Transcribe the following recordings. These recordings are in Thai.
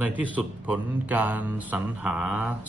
ในที่สุดผลการสรรหา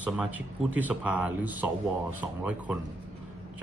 สมาชิกวุฒิสภาหรือสว200 คน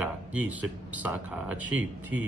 จาก 20 สาขาอาชีพที่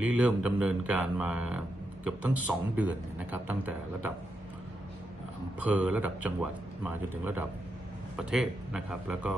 ริเริ่มดำเนินการมาเกือบทั้ง 2 เดือนเนี่ยนะครับ ตั้งแต่ระดับอำเภอระดับจังหวัดมาจนถึงระดับประเทศนะครับ แล้วก็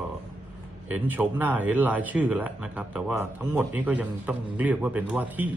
เห็นโฉมหน้าเห็นรายชื่อแล้วนะครับ แต่ว่าทั้งหมดนี้ก็ยังต้องเรียกว่าเป็นว่าที่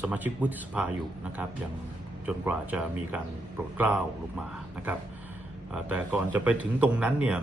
สมาชิกวุฒิสภาอยู่นะครับยัง จนกว่าจะมีการโปรดเกล้าลงมานะครับแต่ก่อนจะไปถึงตรงนั้นเนี่ย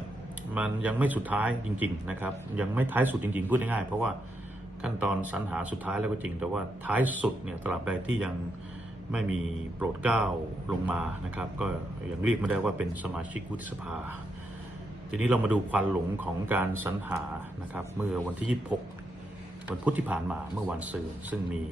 มันยังไม่สุดท้ายจริง ๆ นะครับ ยังไม่ท้ายสุดจริง ๆ พูดง่ายๆเพราะว่าขั้นตอนสรรหาสุดท้ายแล้วก็จริง แต่ว่าท้ายสุดเนี่ยตราบใดที่ยังไม่มีโปรดเกล้าลงมานะครับ ก็ยังเรียกไม่ได้ว่าเป็นสมาชิกวุฒิสภา ทีนี้เรามาดูควันหลงของการสรรหานะครับ เมื่อวันที่ 26 วันพุธที่ผ่านมาเมื่อวันซืนซึ่งมี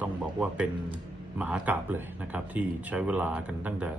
ต้องบอกว่าเป็น มหากราบเลยนะครับที่ใช้เวลากันตั้งแต่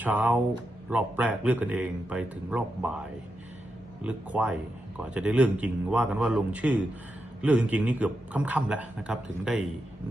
เช้ารอบแรกเลือกกันเองไปถึงรอบบ่ายเลือกควายกว่าจะได้เรื่องจริงว่ากันว่าลงชื่อเลือกจริงๆนี่เกือบค่ำๆแล้วนะครับถึงได้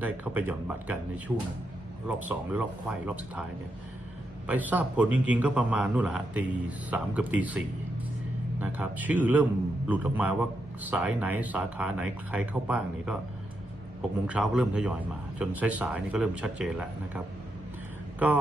ได้เข้าไปหย่อนบัตรกันในช่วงรอบสองหรือรอบควายรอบสุดท้ายเนี่ยไปทราบผลจริง ๆ ก็ประมาณนู่นแหละฮะตีสามเกือบตีสี่นะครับชื่อเริ่มหลุดออกมาว่าสายไหนสาขาไหนใครเข้าบ้างนี่ก็ หกโมงเช้าก็เริ่มทยอยมา จนสายๆนี่ก็เริ่มชัดเจนแล้วนะครับ ก็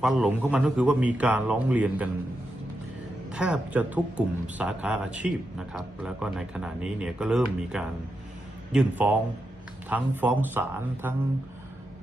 ควันหลงของมันก็คือว่ามีการร้องเรียนกัน แทบจะทุกกลุ่มสาขาอาชีพนะครับ แล้วก็ในขณะนี้เนี่ยก็เริ่มมีการยื่นฟ้อง ทั้งฟ้องศาลทั้ง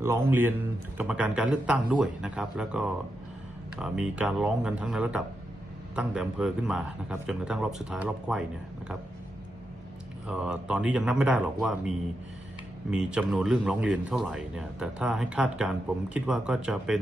ร้องเรียนกรรมการการเลือกตั้งด้วยนะครับ แล้วก็มีการร้องกันทั้งในระดับตั้งแต่อำเภอขึ้นมานะครับ จนกระทั่งรอบสุดท้ายรอบไขว้เนี่ยนะครับออตอนนี้ยังนับไม่ได้หรอกว่ามี มีจำนวนเรื่องร้องเรียนเท่าไหร่เนี่ย แต่ถ้าให้คาดการณ์ผมคิดว่าก็จะเป็น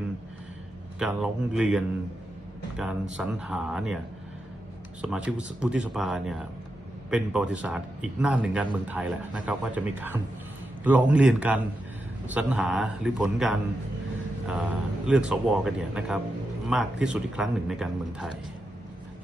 การร้องเรียนการสรรหาเนี่ยสมาชิกวุฒิสภาเนี่ยเป็นประวัติศาสตร์อีกหน้าหนึ่งการเมืองไทยแหละนะครับ ว่าจะมีการร้องเรียนการสรรหาหรือผลการเอ่อเลือกสวกันเนี่ยนะครับมากที่สุดอีกครั้งหนึ่งในการเมืองไทย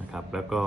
นะครับ แล้วก็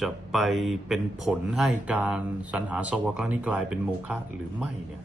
จะไปเป็นผลให้การสรรหาสวครั้งนี้กลายเป็นโมฆะหรือไม่เนี่ย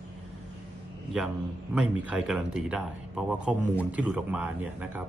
ยังไม่มีใครการันตีได้ เพราะว่าข้อมูลที่หลุดออกมาเนี่ยนะครับ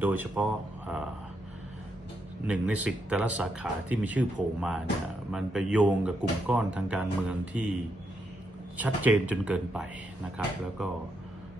โดยเฉพาะหนึ่งในสิบแต่ละสาขาที่มีชื่อโผล่มาเนี่ยมันไปโยงกับกลุ่มก้อนทางการเมืองที่ชัดเจนจนเกินไปนะครับ แล้วก็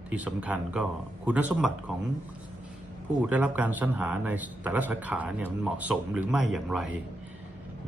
ที่สำคัญก็คุณสมบัติของ ผู้ได้รับการสรรหาในแต่ละสาขาเนี่ยมันเหมาะสมหรือไม่อย่างไร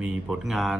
มีผลงาน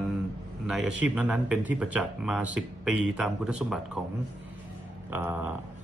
ในอาชีพนั้นๆ เป็นที่ประจักษ์มา 10 ปีตามคุณสมบัติของอ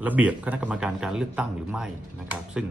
ระเบียบคณะกรรมการการเลือกตั้งหรือไม่นะครับ ซึ่ง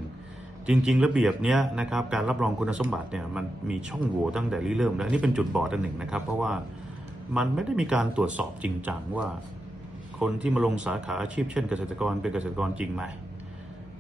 จริง ๆ ระเบียบเนี้ยนะครับการรับรองคุณสมบัติเนี่ยมันมีช่องโหว่ตั้งแต่ริเริ่มแล้วอันนี้เป็นจุดบอดอันหนึ่งนะครับ เพราะว่ามันไม่ได้มีการตรวจสอบจริงจังว่า คนที่มาลงสาขาอาชีพเช่นเกษตรกรเป็นเกษตรกรจริงไหม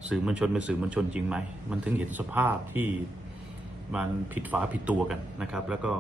สื่อมวลชนเป็นสื่อมวลชนจริงไหม มันถึงเห็นสภาพที่มันผิดฝาผิดตัวกันนะครับ แล้วก็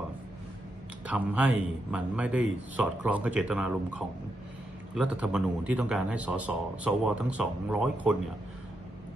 ทำให้มันไม่ได้สอดคล้องกับเจตนารมณ์ของรัฐธรรมนูญที่ต้องการให้สสสวทั้ง 200 คนเนี่ย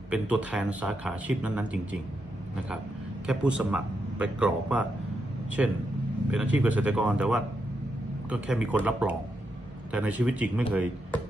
เป็นตัวแทนสาขาอาชีพนั้นๆ จริง ๆนะครับ แค่ผู้สมัครไปกรอกว่า เช่น เป็นอาชีพเกษตรกรแต่ว่าก็แค่มีคนรับรอง แต่ในชีวิตจริงไม่เคย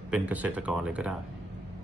เป็นเกษตรกรเลยก็ได้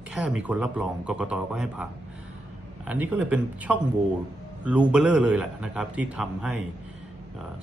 แค่มีคนรับรองกกตก็ให้ผ่านอันนี้ก็เลยเป็นช่องโหว่รูเบลเลอร์เลยแหละนะครับ ที่ทำให้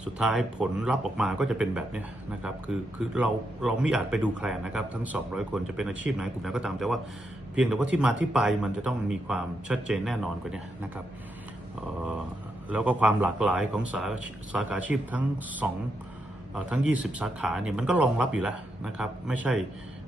สุดท้ายผลลัพธ์ออกมาก็จะเป็นแบบนี้นะครับ คือคือเราเราไม่อาจไปดูแคลนนะครับ ทั้ง 200 คนจะเป็นอาชีพไหนกลุ่มไหนก็ตาม แต่ว่าเพียงแต่ว่าที่มาที่ไปมันจะต้องมีความชัดเจนแน่นอนกว่านี้นะครับแล้วก็ความหลากหลายของสาสาขาอาชีพทั้งสองเอ่อทั้ง 20 สาขาเนี่ยมันก็รองรับอยู่แล้วนะครับ ไม่ใช่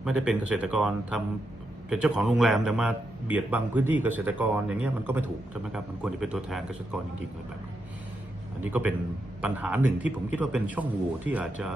ไม่ได้เป็นเกษตรกรทำ เป็นเจ้าของโรงแรมแต่มาเบียดบังพื้นที่เกษตรกรอย่างเงี้ยมันก็ไม่ถูกใช่ไหมครับมันควรจะเป็นตัวแทนเกษตรกรจริงๆแบบอันนี้ก็เป็นปัญหาหนึ่งที่ผมคิดว่าเป็นช่องโหว่ที่อาจจะ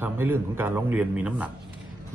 ทำให้เรื่องของการร้องเรียนมีน้ำหนัก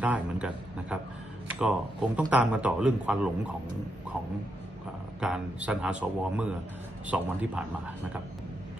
ได้เหมือนกันนะครับ ก็คงต้องตามกันต่อเรื่องควันหลงของของอการสรรหาสวเมื่อสองวันที่ผ่านมานะครับ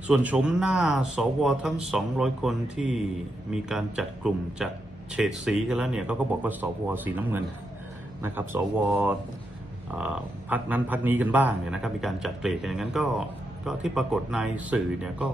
ส่วนชมหน้าสวทั้ง 200 คนที่มีการจัดกลุ่มจัดเฉดสีกันแล้วเนี่ยก็ก็บอกว่าสวสีน้ำเงิน นะครับสวพักนั้นพักนี้กันบ้างเนี่ยนะครับมีการจัดเกรดกันอย่างนั้นก็ก็ที่ปรากฏในสื่อเนี่ยก็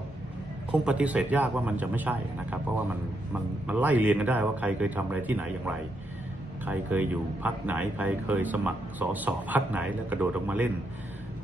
คงปฏิเสธยากว่ามันจะไม่ใช่นะครับ เพราะว่ามันมันมันไล่เรียนกันได้ว่าใครเคยทำอะไรที่ไหนอย่างไร ใครเคยอยู่พักไหน ใครเคยสมัครสอสอพักไหนแล้วกระโดดออกมาเล่น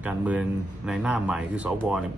การเมืองในหน้าใหม่คือสวเนี่ย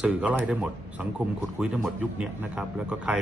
สื่อก็ไล่ได้หมด สังคมขุดคุยได้หมดยุคนี้นะครับแล้วก็ใคร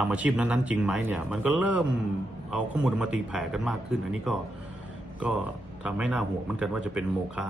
ทำอาชีพนั้นๆจริงไหมเนี่ย มันก็เริ่มเอาข้อมูลมาตีแผ่กันมากขึ้น อันนี้ก็ก็ทำให้น่าห่วงเหมือนกันว่าจะเป็นโมฆะ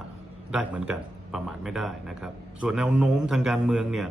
ได้เหมือนกันประมาทไม่ได้นะครับ ส่วนแนวโน้มทางการเมืองเนี่ย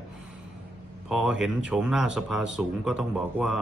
พอเห็นโฉมหน้าสภาสูงก็ต้องบอกว่า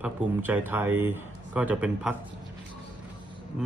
พรรคภูมิใจไทยก็จะเป็นพรรค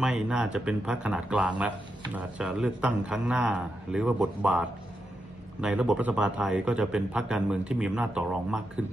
ไม่น่าจะเป็นพรรคขนาดกลางแล้วอาจจะเลือกตั้งครั้งหน้า หรือว่าบทบาท ในระบบรัฐสภาไทยก็จะเป็นพรรคการเมืองที่มีอำนาจต่อรองมากขึ้น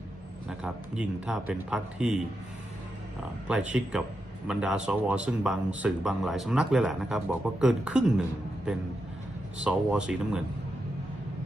นะครับ ยิ่งถ้าเป็นพรรคที่ใกล้ชิดกับบรรดาสว ซึ่งบางสื่อบางหลายสำนักเลยแหละนะครับ บอกว่าเกินครึ่งหนึ่งเป็นสวสีน้ำเงิน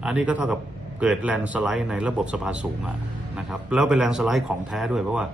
อันนี้ก็เท่ากับเกิดแลนสไลด์ในระบบสภาสูงอะนะครับแล้วเป็นแลนสไลด์ของแท้ด้วยเพราะว่า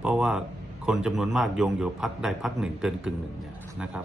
เพราะว่าคนจำนวนมากโยงอยู่พักใดพักหนึ่งเกินกึ่งหนึ่งเนี่ยนะครับ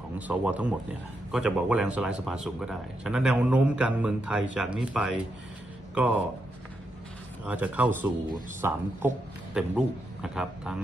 ของสวทั้งหมดเนี่ยก็จะบอกว่าแลนสไลด์สภาสูงก็ได้ ฉะนั้นแนวโน้มการเมืองไทยจากนี้ไปก็ อาจจะเข้าสู่สามก๊กเต็มรูปนะครับ ทั้ง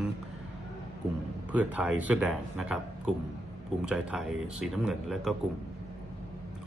กลุ่มเพื่อไทยเสื้อแดงนะครับ กลุ่มภูมิใจไทยสีน้ำเงิน และก็กลุ่ม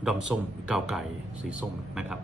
ดอมส้มก้าวไก่สีส้มนะครับ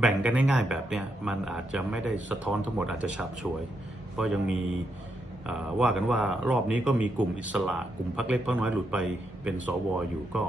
แบ่งกันง่ายๆแบบเนี้ยมันอาจจะไม่ได้สะท้อนทั้งหมดอาจจะฉาบฉวย เพราะยังมีว่ากันว่ารอบนี้ก็มีกลุ่มอิสระกลุ่มพักเล็กพักน้อยหลุดไปเป็นสวอยู่ก็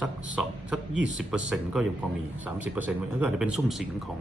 สักสองสักยี่สิบเปอร์เซ็นต์ก็ยังพอมีสามสิบเปอร์เซ็นต์ก็อาจจะเป็นซุ่มสิงของ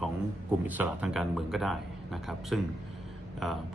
ของกลุ่มอิสระทางการเมืองก็ได้นะครับ ซึ่ง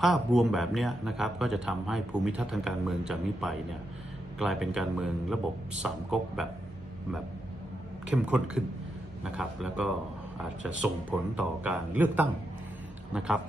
ภาพรวมแบบนี้นะครับก็จะทำให้ภูมิทัศน์ทางการเมืองจากนี้ไปเนี่ยกลายเป็นการเมืองระบบสามก๊กแบบแบบเข้มข้นขึ้นนะครับ แล้วก็อาจจะส่งผลต่อการเลือกตั้งนะครับ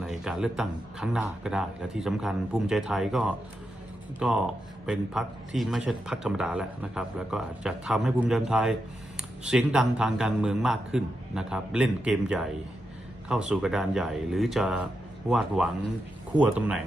ในการเลือกตั้งครั้งหน้าก็ได้ และที่สำคัญภูมิใจไทยก็ก็เป็นพรรคที่ไม่ใช่พรรคธรรมดาแล้วนะครับ แล้วก็อาจจะทำให้ภูมิใจไทย เสียงดังทางการเมืองมากขึ้นนะครับ เล่นเกมใหญ่ เข้าสู่กระดานใหญ่ หรือจะวาดหวังขั้วตำแหน่ง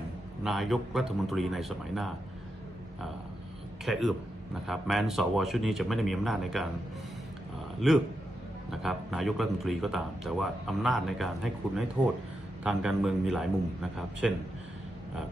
นายกรัฐมนตรีในสมัยหน้าแค่เอื้อมนะครับ แม้นสวชุดนี้จะไม่ได้มีอำนาจในการเลือกนะครับนายกรัฐมนตรีก็ตาม แต่ว่าอำนาจในการให้คุณให้โทษทางการเมืองมีหลายมุมนะครับ เช่น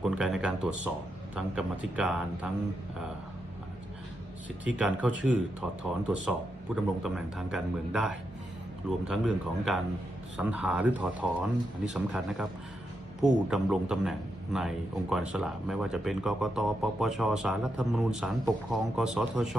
กลไกในการตรวจสอบ ทั้งกรรมธิการทั้งสิทธิการเข้าชื่อถอดถอนตรวจสอบ ผู้ดำรงตำแหน่งทางการเมืองได้ รวมทั้งเรื่องของการสรรหาหรือถอดถอน อันนี้สำคัญนะครับ ผู้ดำรงตำแหน่งในองค์กรสระไม่ว่าจะเป็นกกตปปชสารรัฐธรรมนูญศาลปกครอง กสทช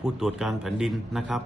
ผู้ตรวจการแผ่นดินนะครับ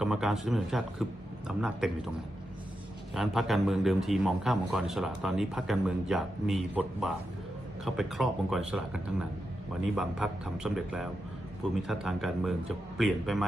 กรรมการสิทธิมนุษยชาติคืออำนาจเต็มอยู่ตรงนั้นดังนั้นพรรคการเมืองเดิมทีมองข้ามองค์กรอิสระตอนนี้พรรคการเมืองอยากมีบทบาทเข้าไปครอบองค์กรอิสระกันทั้งนั้น วันนี้บางพรรคทำสำเร็จแล้ว ภูมิทัศน์ทางการเมืองจะเปลี่ยนไปไหม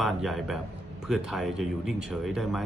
บ้านใหญ่แบบเพื่อไทยจะอยู่นิ่งเฉยได้ไหม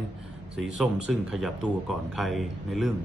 สีส้มซึ่งขยับตัวก่อนใครในเรื่อง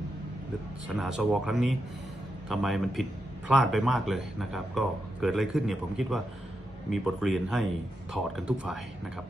สนาสวครั้งนี้ทำไมมันผิดพลาดไปมากเลยนะครับ ก็เกิดอะไรขึ้นเนี่ยผมคิดว่ามีบทเรียนให้ถอดกันทุกฝ่ายนะครับ